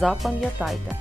запам'ятайте,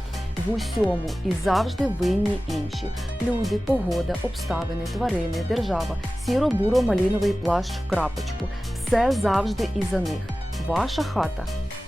в усьому і завжди винні інші люди, погода, обставини, тварини, держава, сіро-буро-маліновий плащ в крапочку. Все завжди і за них. Ваша хата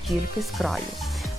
тільки з краю.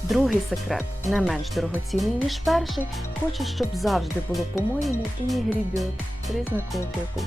Другий секрет не менш дорогоцінний, ніж перший. Хочу, щоб завжди було по-моєму і не грібет. Признак оклику.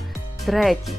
Третій.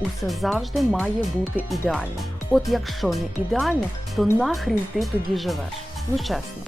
Усе завжди має бути ідеально. От якщо не ідеально, то нахрін ти тоді живеш. Ну чесно.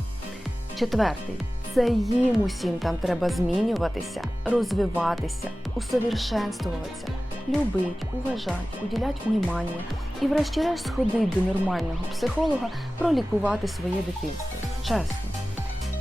Четвертий. Це їм усім там треба змінюватися, розвиватися, усовершенствуватися, любить, уважать, уділять внимання і врешті-решт сходить до нормального психолога пролікувати своє дитинство. Чесно.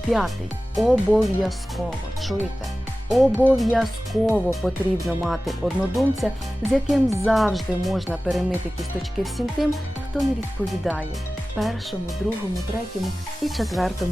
П'ятий. Обов'язково. Чуєте? Обов'язково потрібно мати однодумця, з яким завжди можна перемити кісточки всім тим, хто не відповідає першому, другому, третьому і четвертому